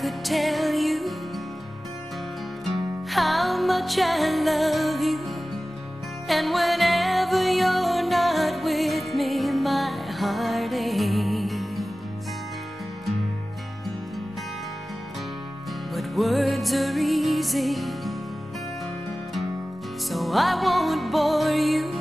could tell you how much I love you, and whenever you're not with me, my heart aches. But words are easy, so I won't bore you.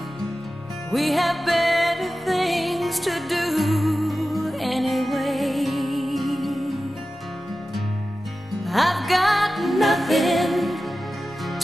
We have better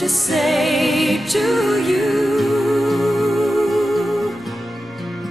to say to you.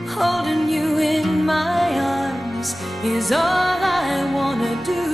Holding you in my arms is all I wanna do.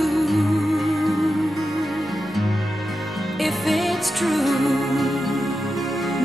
If it's true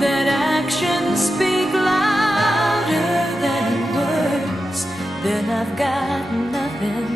that actions speak louder than words, then I've got nothing,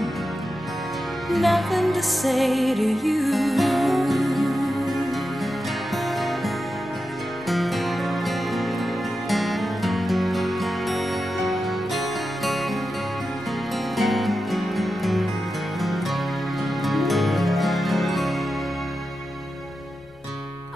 nothing to say to you.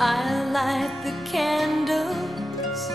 I light the candles,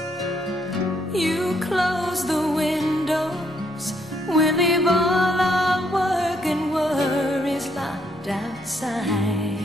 you close the windows. We leave all our work and worries locked outside.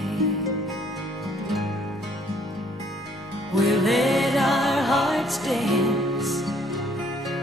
We let our hearts dance,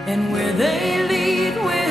and where they lead, we'll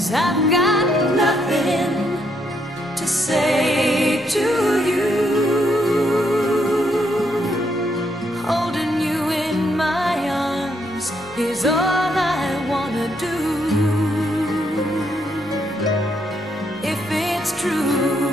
Cause I've got nothing to say to you. Holding you in my arms is all I wanna do. If it's true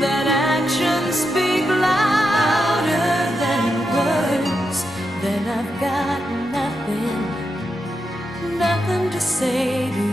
that actions speak louder than words, then I've got nothing, nothing to say to you.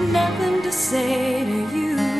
nothing to say to you.